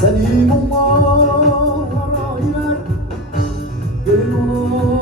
Seni bulmalara iner Benim olanım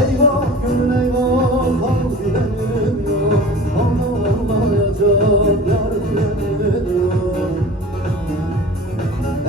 Eyvah gönül eyvah Var filenim yok. Anlamayacak yar filenim yok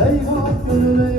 Eyvah gönül eyvah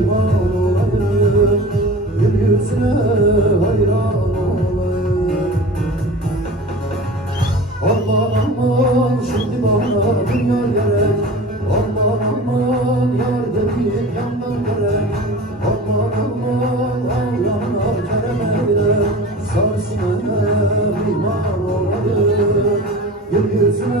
yüzüne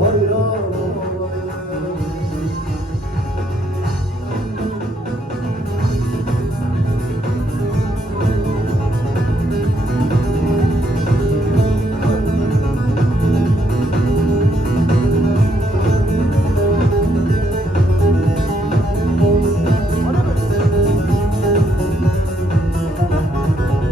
hayran olayım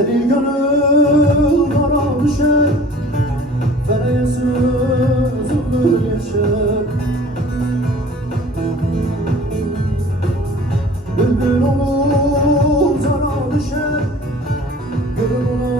Deli gönül düşer. Fereysiz ömür geçer. Bülbül olur zara düşer. Gönül olanı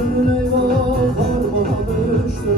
gönül eyvah kar bana düştü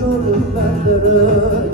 Canım dertlere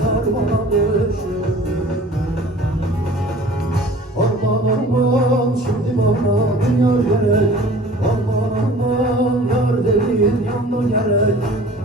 kar bana düştü. Aman aman şimdi bana dünya gerek. Aman aman yar dediğin yandan gerek.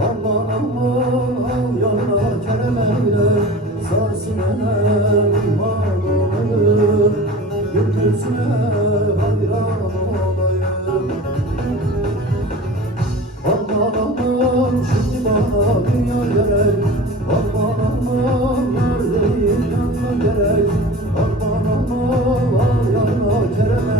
Aman aman al yanına kerem eyle. Sarsın enem iman olayım Gökyüzüne hayran